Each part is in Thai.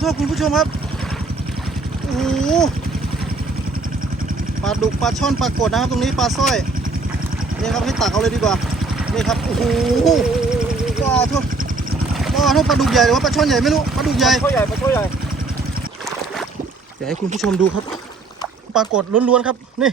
โทษคุณผู้ชมครับโอ้โหปลาดุกปลาช่อนปลากดนะครับตรงนี้ปลาสร้อยนี่ครับให้ตักเอาเลยดีกว่านี่ครับโอ้โหปลาโทษปลาโทษปลาดุกใหญ่หรือว่าปลาช่อนใหญ่ไม่รู้ปลาดุกใหญ่ช่วยใหญ่มาช่วยใหญ่เดี๋ยวให้คุณผู้ชมดูครับปลากดล้วนๆครับนี่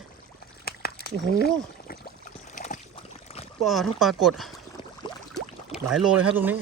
โอ้โหปลาทุกปลากดหลายโลเลยครับตรงนี้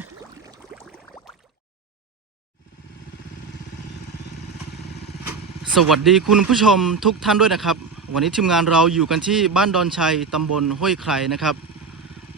สวัสดีคุณผู้ชมทุกท่านด้วยนะครับ วันนี้ทีมงานเราอยู่กันที่บ้านดอนชัยตำบลห้วยไครนะครับ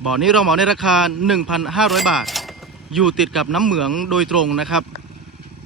บ่อนี้เราเหมาในราคา 1,500 บาท อยู่ติดกับน้ำเหมืองโดยตรงนะครับ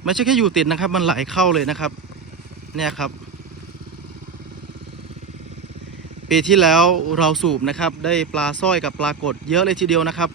ไม่ใช่แค่อยู่ติดนะครับ มันไหลเข้าเลยนะครับ เนี่ยครับ ปีที่แล้วเราสูบนะครับ ได้ปลาสร้อยกับปลากดเยอะเลยทีเดียวนะครับ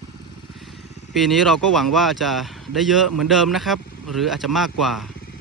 ปีนี้เราก็หวังว่าจะได้เยอะเหมือนเดิมนะครับ หรืออาจจะมากกว่า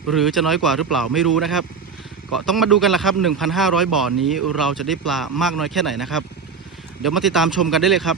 หรือจะน้อยกว่าหรือเปล่าไม่รู้นะครับ ก็ต้องมาดูกันละครับ 1,500 บ่อนี้เราจะได้ปลามากน้อยแค่ไหนนะครับ เดี๋ยวมาติดตามชมกันได้เลยครับ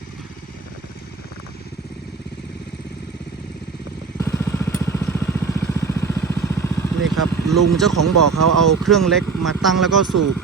นี่ครับลุงเจ้าของบ่อเขาเอาเครื่องเล็กมาตั้งแล้วก็สูบ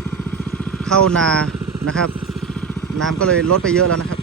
เข้านานะครับ น้ำก็เลยลดไปเยอะแล้วนะครับ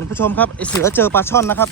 คุณ ผู้ชมครับไอเสือเจอปลาช่อนนะครับ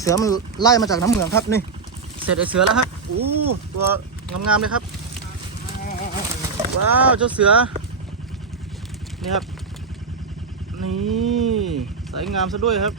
เสือมันไล่มาจากน้ำเหมืองครับนี่ เสร็จไอเสือแล้วครับอู้ตัวงามๆเลยครับ ว้าวเจ้าเสือ นี่ครับ นี่สายงามซะด้วยครับ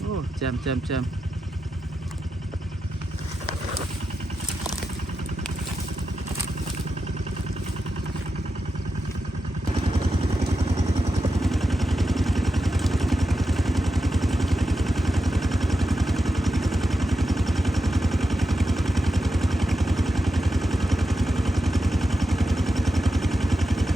โอ้แจมแจมแจม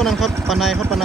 โอ้นั่นครับปานในครับปานใน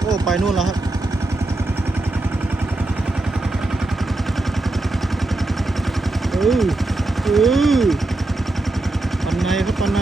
โอ้ไปนู่นแล้วครับเออเออปานในครับปานใน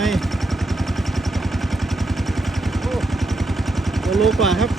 โอ้โลกว่าครับ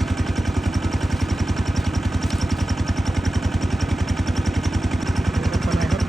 นี่ครับปลาในครับ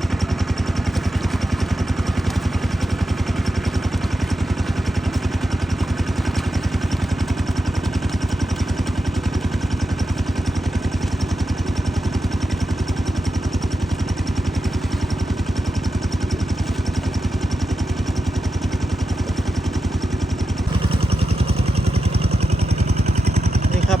นี่ครับ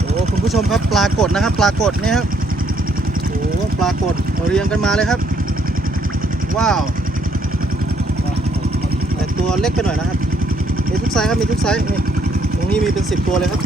โอ้คุณผู้ชมครับปลากดนะครับ ปลากดนี่ยครับโอ้ปลากดเรียงกันมาเลยครับ ว้าวแต่ตัวเล็กไปหน่อยนะครับมีทุกไซส์ครับมีทุกไซส์ตรงนี้มีเป็นสิบตัวเลยครับ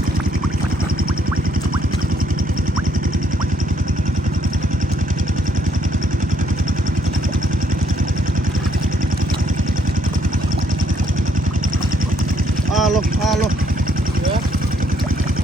อาลงอาลง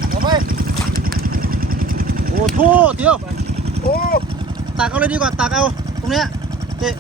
เอาไป โอ้โทษเดี๋ยว โอ้ ตัก เอาเลยดีกว่าตักเอาตรงเนี้ยเจ๊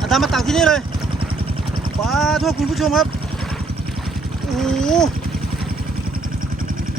อาตามมาตักที่นี่เลยป้าโทษคุณผู้ชมครับโอ้โห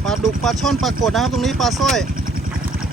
ปลาดุกปลาช่อนปลากดนะครับตรงนี้ปลาสร้อย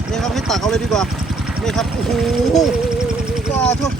นี่ครับให้ตักเอาเลยดีกว่านี่ครับโอ้โหปลาทษ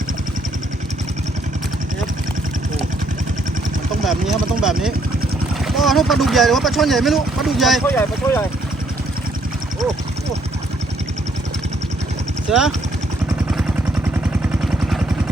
นี่ครับโอ้มันต้องแบบนี้ครับมันต้องแบบนี้ปลาโทษปลาดุกใหญ่หรือว่าปลาช่อนใหญ่ไม่รู้ปลาดุกใหญ่ปลาช่วยใหญ่มาช่วยใหญ่โอ้ จ้า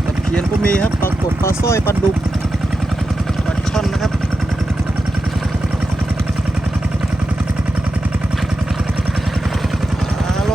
ตะเพียนก็มีครับปลากดปลาสร้อยปลาดุกปลาช่อนนะครับอาโล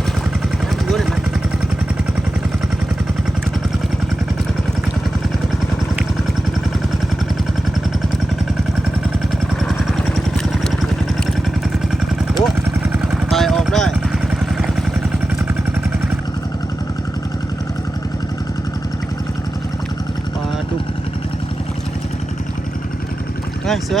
ไงเสือ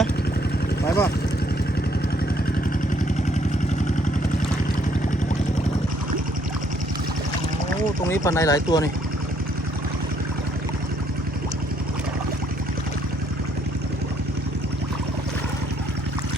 ไปป่ะโอ้ตรงนี้ปลาในหลายตัวนี่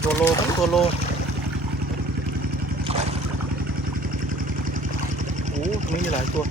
ตัวโลตัวโลโอ้ตรงนี้มีหลายตัว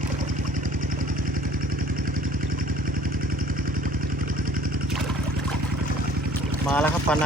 มาแล้วครับปลาใน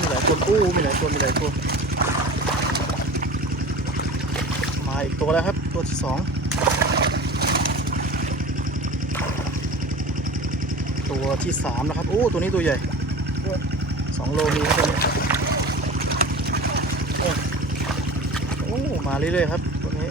มีหลายตัวอู้มีหลายตัวมีหลายตัวมาอีกตัวแล้วครับ ตัวที่สองตัวที่สามนะครับโอ้ตัวนี้ตัวใหญ่สองโลมีครับตัวนี้โอ้โอ้มาเรื่อยๆครับตัวนี้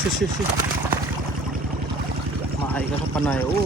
ชิชิชิ อีกแล้วครับปลาในโอ้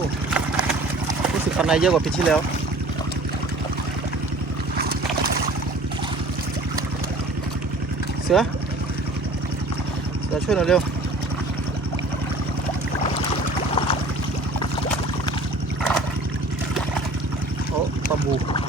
รู้สึกปลาในเยอะกว่าปีที่แล้วเสือเสือช่วยหน่อยเร็วโอ้ปลาบูปลาบู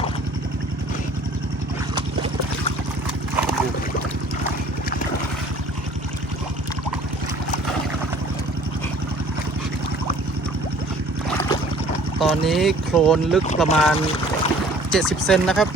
ตอนนี้โคลนลึกประมาณ 70 เซนนะครับ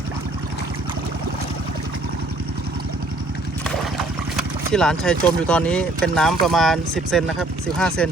ที่หลานชัยจมอยู่ตอนนี้เป็นน้ำประมาณ 10 เซนนะครับ 15 เซน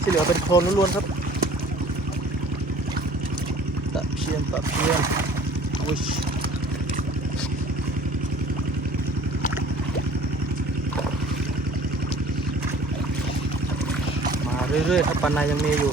ที่เหลือเป็นโคลนล้วนๆครับตะเพียนตะเพียนวิชมาเรื่อยๆครับปันในยังมีอยู่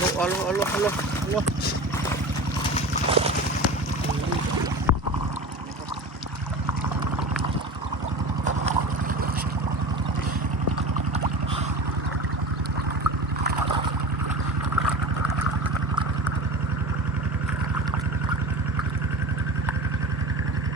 เอาลูกเอาลูกเอาลูกเอาลูกเอาลูก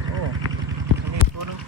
โอ้อันนี้อีกตัวหนึง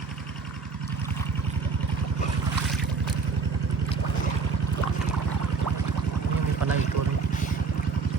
นี่มีปลาไหลอีกตัวหนึง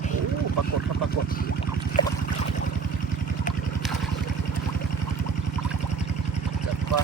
โอ้ปรากฏครับปรากฏจับปลา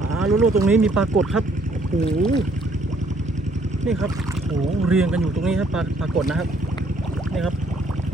อ่าลูกๆ ตรงนี้มีปรากฏครับโอ้โหนี่ครับโอ้โหเรียงกันอยู่ตรงนี้ครับปลาปรากฏนะครับนี่ครับ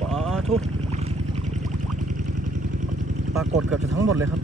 ปลาทุกปรากฏเกือบจะทั้งหมดเลยครับ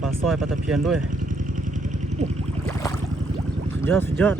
ปลาสร้อยปลาตะเพียนด้วยสุดยอดสุดยอด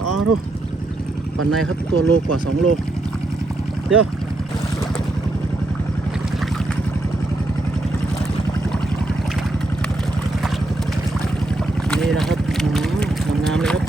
ว้าว ปันในครับตัวโลกว่า 2 โล เดี๋ยว นี่นะครับอืมงามๆเลยครับ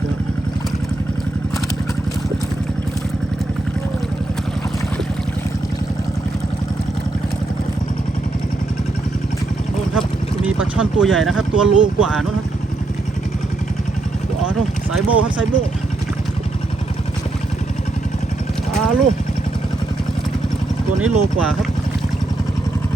เดี๋ยว นู่นครับ่อนตัวใหญ่นะครับ ตัวโลกว่านู่นครับว้าวนู่นสายโบครับสายโบอาลูกตัวนี้โลกว่าครับ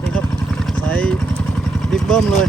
นี่ครับไซส์บิ๊กเบิ้มเลย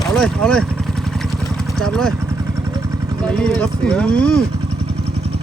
เอาเลยเอาเลยจับเลยนี่ครับ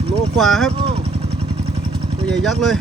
โลกว่าครับตัวใหญ่ยักษ์เลย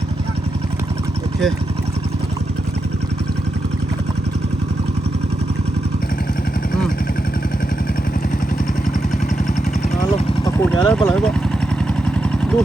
โอเค อืมมาลง ปลาปูดใหญ่แล้วปลาไหลบ่ดู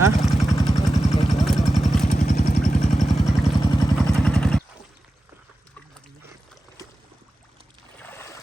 ฮะ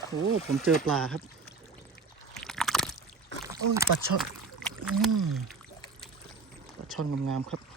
โอ้ผมเจอปลาครับ โอ้ยปลาช่อนอืมปลาช่อนงามๆครับ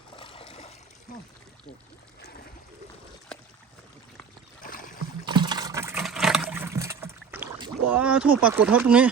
ว้าทั่วปรากฏครับตรงนี้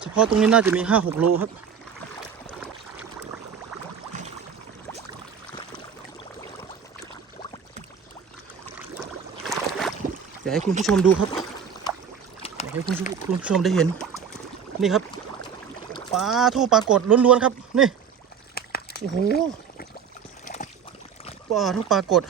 เฉพาะตรงนี้น่าจะมีห้าหกโลครับ อยากให้คุณผู้ชมดูครับ อยากให้คุณผู้คุณผู้ชมได้เห็น นี่ครับปลาทูปลากดล้วนๆครับ นี่ โอ้โหปลาทูปลากด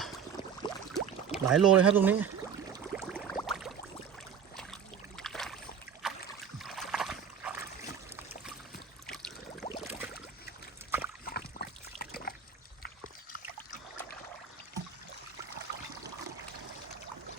หลายโลเลยครับตรงนี้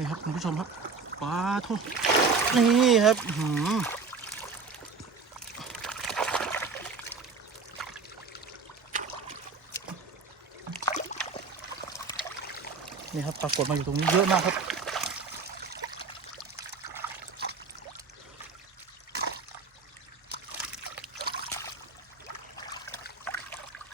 นี่ครับคุณผู้ชมครับปลาทูนี่ครับอื้อหือนี่ครับปรากฏมาอยู่ตรงนี้เยอะมากครับ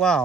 ว้าว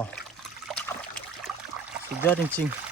สุดยอดจริง ๆ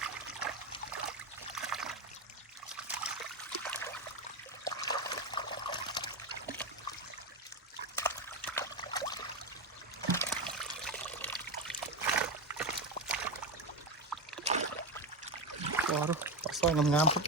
ว้าวดู ปลาสร้อยงามๆครับ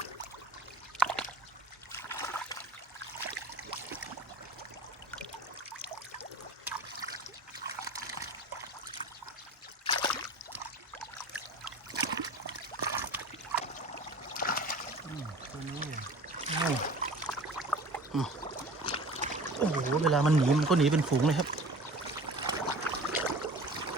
โอ้โห เวลามันหนีมันก็หนีเป็นฝูงเลยครับ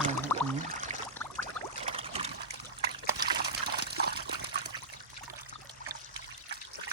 นี่ครับตรงนี้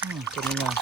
อืม ตัวนี้งาม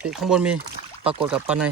ติข้างบนมีปรากฏกับปลาใน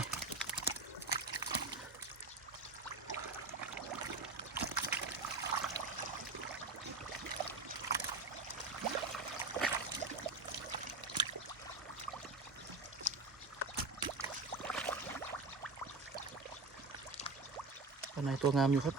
ปลาในตัวงามอยู่ครับ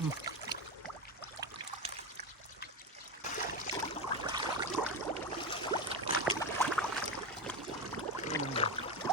อืม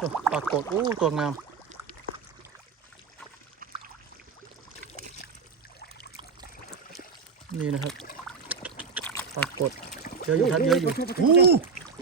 โอ้ ปรากฏโอ้ตัวงามนี่นะครับปรากฏเยอะอยู่ครับเยอะอยู่โอ้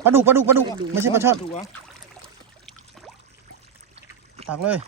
ปลาดุกปลาดุกปลาดุกไม่ใช่ปลาช่อนตักเลย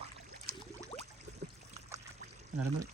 ไหนแล้วมั้ย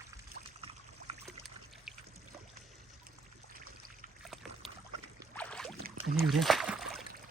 อันนี้อยู่ดิ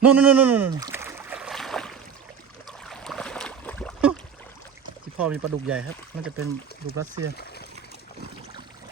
นู่นนู่นนู่นนู่นนู่นที่ พ่อมีปลาดุกใหญ่ครับ น่าจะเป็นปลาดุกรัสเซีย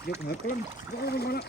ยกหัวก้นยกหัวมาละ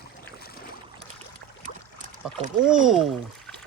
ปรากฏโอ้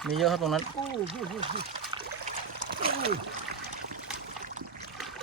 มีเยอะครับตรงนั้นโอ้โหโอ้โหโอ้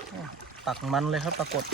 โหตักมันเลยครับปรากฏ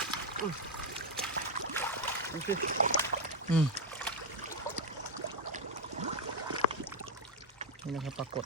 ดูสิอืมนี่นะครับปรากฏ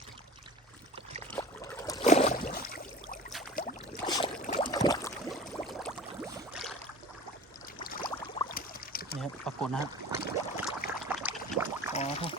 นี่ครับปรากฏนะครับอ๋อโทษ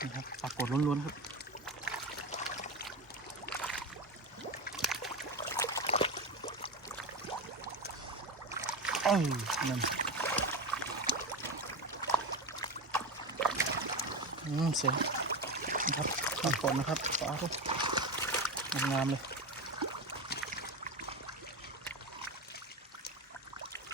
นี่ ครับปรากฏล้วนๆครับเอ้ยนั่นอืมเสียนะครับปรากฏนะครับปลาทุกงามเลย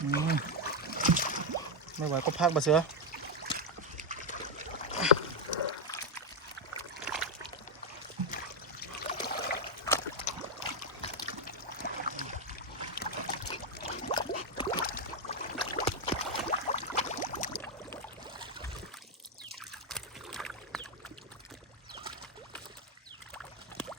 อืมไมาก็พักมาเสือ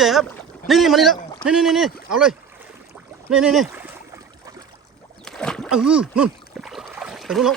ใหญ่ครับ นี่นี่มานี่แล้ว นี่นี่นี่เอาเลย นี่นี่นี่เออนู่นไปนู่นแล้ว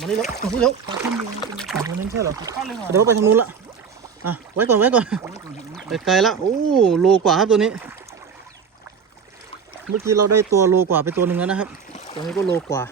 มานี่แล้วมานี่แล้วอะตรงนั้นใช่เหรอ เดี๋ยวไปทางนู้นละ อะ ไว้ก่อนไว้ก่อนไปไกลละ โอ้ โลกว่าครับตัวนี้ เมื่อกี้เราได้ตัวโลกว่าไปตัวหนึ่งแล้วนะครับ ตัวนี้ก็โลกว่า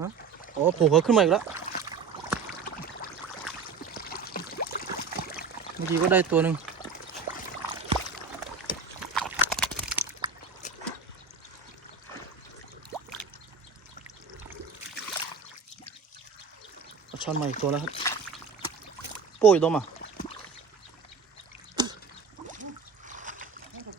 ฮะอ๋อโผล่หัวขึ้นมาอีกแล้ว เมื่อกี้ก็ได้ตัวหนึ่ง ช้อนมาอีกตัวแล้วครับโป้ยตัวมา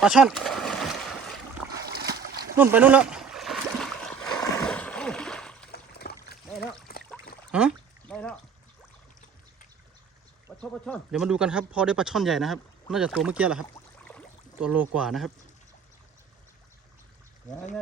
ปลาช่อนนู่นไปนู่นแล้วได้แล้วฮะได้แล้วปลาช่อนปลาช่อนเดี๋ยวมาดูกันครับ พอได้ปลาช่อนใหญ่นะครับ น่าจะตัวเมื่อกี้แหละครับ ตัวโลกว่านะครับ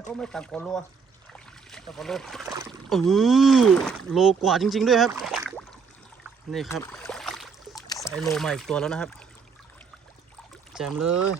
ก็ไม่ต่ำกว่าโลต่ำกว่าโลเออโลกว่าจริง ๆ ด้วยครับ นี่ครับ สายโลมาอีกตัวแล้วนะครับ แจมเลย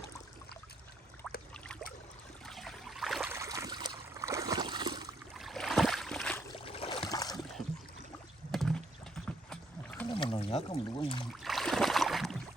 ขึ้นมาหน่อยเยอะก็ไม่รู้ว่า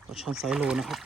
ปลาช่อนไซส์โลนะครับ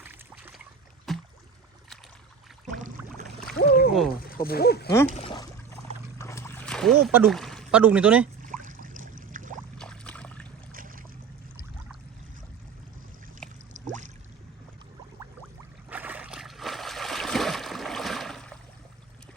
โอ้ ปลาบูฮะโอ้ปลาดุกปลาดุกนี่ตัวนี้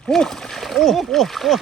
โอ้โอ้โอ้โอ้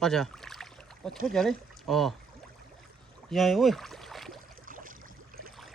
ปลาจ้ะปลาช่อนใหญ่เลย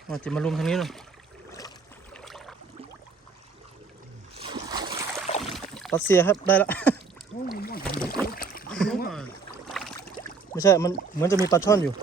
อ๋อใหญ่เว้ยมาติมารุมทางนี้เลยรัสเซียครับได้ละ ไม่ใช่ มันเหมือนจะมีปลาช่อนอยู่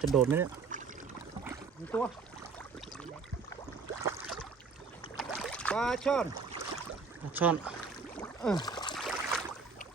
จะโดดไหมเนี่ยมีตัวปลาช่อนปลาช่อน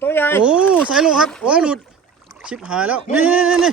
ตัวใหญ่ โอ้ สายโลครับ โอ้หลุด ชิบหายแล้วนี่นี่นี่นี่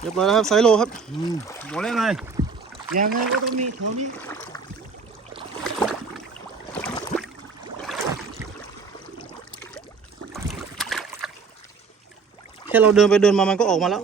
เรียบร้อยแล้วครับสายโลครับอืมบอกเลยไงยังไงก็ต้องมีแถวนี้แค่เราเดินไปเดินมามันก็ออกมาแล้ว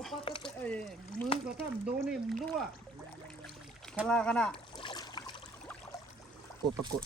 มือกับท่านโดนนี่มันรั่วขลากันอะกดปรากฏ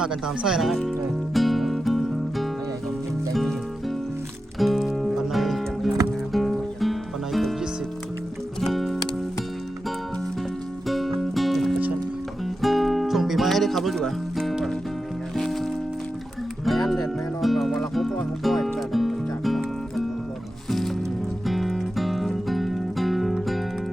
ว่ากันตามไส้นะฮะ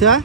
tá?